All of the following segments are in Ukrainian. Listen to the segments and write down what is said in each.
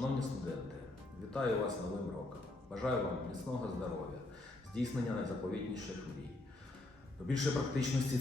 Шановні студенти, вітаю вас новим роком. Бажаю вам міцного здоров'я, здійснення найзаповітніших мрій, більше практичності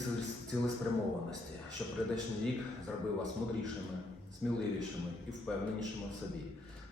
цілеспрямованості, щоб прийдешній рік зробив вас мудрішими, сміливішими і впевненішими в собі.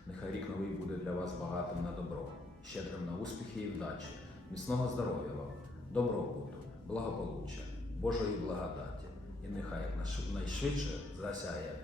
Нехай рік новий буде для вас багатим на добро, щедрим на успіхи і вдачі, міцного здоров'я вам, добробуту, благополуччя, Божої благодаті. І нехай як найшвидше засяє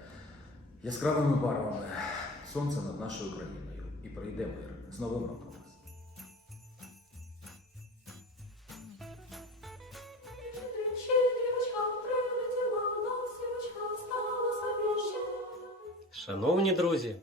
яскравими барвами сонце над нашою країною і прийде мир з новим роком. Шановні друзі,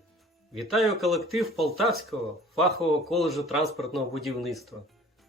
вітаю колектив Полтавського фахового коледжу транспортного будівництва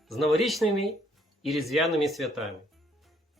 з новорічними і різдвяними святами.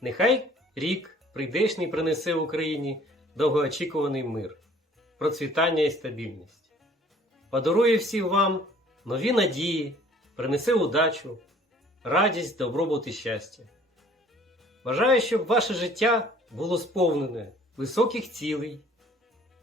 Нехай рік прийдешній принесе Україні довгоочікуваний мир, процвітання і стабільність. Подарує всім вам нові надії, принесе удачу, радість, добробут і щастя. Бажаю, щоб ваше життя було сповнене високих цілей,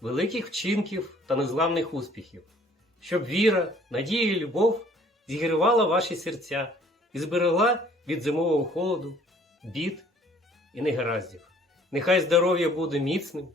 великих вчинків та незламних успіхів, щоб віра, надія і любов зігрівала ваші серця і зберегла від зимового холоду, бід і негараздів. Нехай здоров'я буде міцним,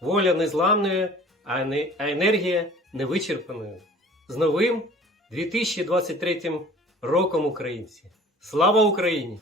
воля незламною, а, не, енергія невичерпаною. З новим 2023 роком українці! Слава Україні!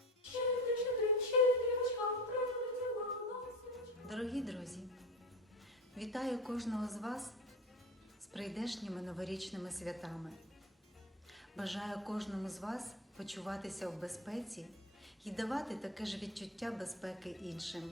Дорогі друзі, вітаю кожного з вас з прийдешніми новорічними святами. Бажаю кожному з вас почуватися в безпеці і давати таке ж відчуття безпеки іншим.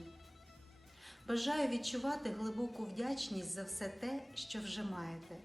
Бажаю відчувати глибоку вдячність за все те, що вже маєте,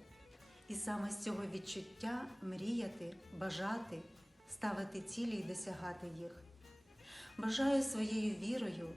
і саме з цього відчуття мріяти, бажати, ставити цілі і досягати їх. Бажаю своєю вірою,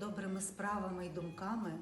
добрими справами і думками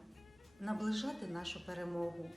наближати нашу перемогу,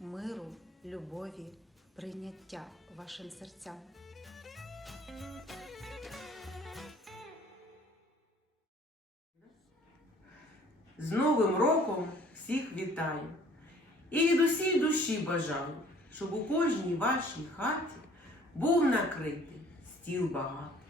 миру, любові, прийняття вашим серцям. З Новим роком всіх вітаю. І від усієї душі бажаю, щоб у кожній вашій хаті був накритий стіл багатий.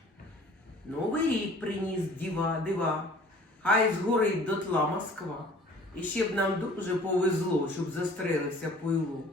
Новий рік приніс діва, дива, хай згорить дотла Москва. І ще б нам дуже повезло, щоб застрелився пойло.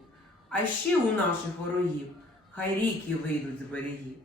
А ще у наших ворогів хай ріки вийдуть з берегів.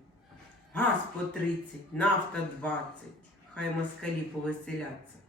Газ по 30, нафта 20, хай москалі повеселяться.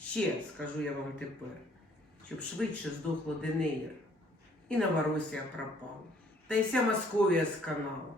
Ще скажу я вам тепер, щоб швидше здохло Денеєр, і Новоросія пропала, та й вся Московія сканала.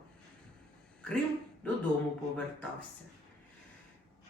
Крим додому повертався.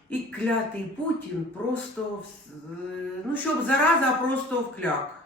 І клятий Путін просто, е, ну, щоб зараза просто вкляк.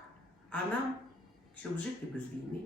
А нам, щоб жити без війни.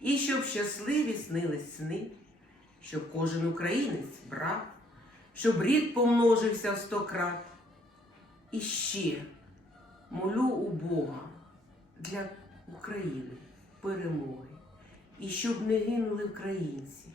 І щоб щасливі снились сни, щоб кожен українець брат, щоб рід помножився в сто крат. І ще молю у Бога для України перемоги, і щоб не гинули українці,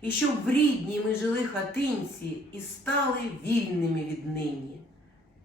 і щоб в рідній ми жили хатинці і стали вільними від нині.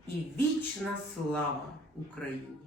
І вічна слава Україні!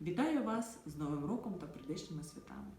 Вітаю вас з Новим роком та прийдешніми святами.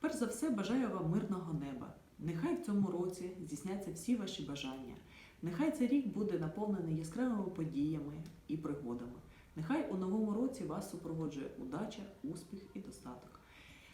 Перш за все, бажаю вам мирного неба. Нехай в цьому році здійсняться всі ваші бажання. Нехай цей рік буде наповнений яскравими подіями і пригодами. Нехай у новому році вас супроводжує удача, успіх і достаток.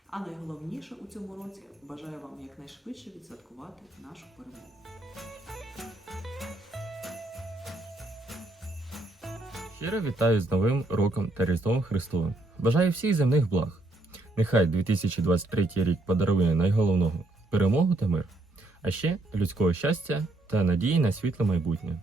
А найголовніше у цьому році бажаю вам якнайшвидше відсвяткувати нашу перемогу. Щиро вітаю з Новим роком та Різдвом Христовим. Бажаю всіх земних благ. Нехай 2023 рік подарує найголовного перемогу та мир, а ще людського щастя та надії на світле майбутнє.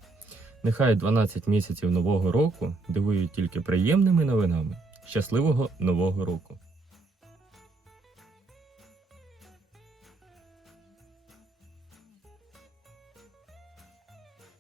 Нехай 12 місяців нового року дивують тільки приємними новинами. Щасливого нового року!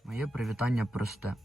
Моє привітання просте.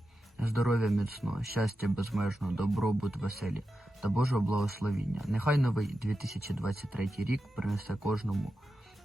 Здоров'я міцного, щастя безмежного, добробут веселі та Божого благословіння. Нехай новий 2023 рік принесе кожному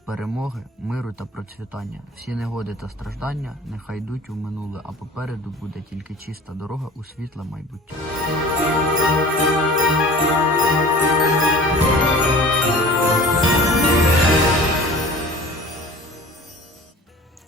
перемоги, миру та процвітання. Всі негоди та страждання нехай йдуть у минуле, а попереду буде тільки чиста дорога у світле майбуття.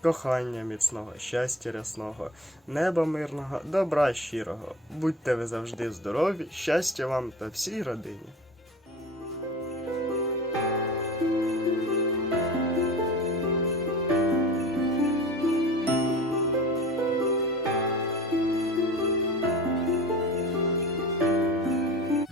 Кохання міцного, щастя рясного, неба мирного, добра щирого. Будьте ви завжди здорові, щастя вам та всій родині.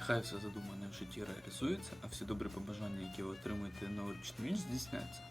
Нехай все задумане в житті реалізується, а всі добрі побажання, які ви отримуєте на урочну ніч, здійсняться.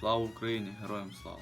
Слава Україні! Героям слава!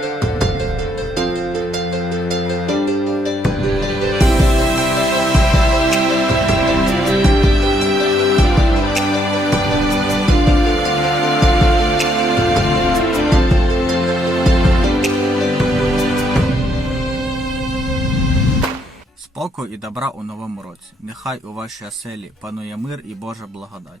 Спокою і добра у новому році. Нехай у вашій оселі панує мир і Божа благодать.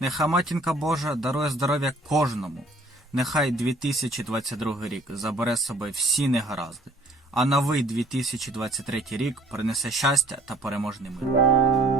Нехай матінка Божа дарує здоров'я кожному. Нехай 2022 рік забере з собою всі негаразди, а новий 2023 рік принесе щастя та переможний мир.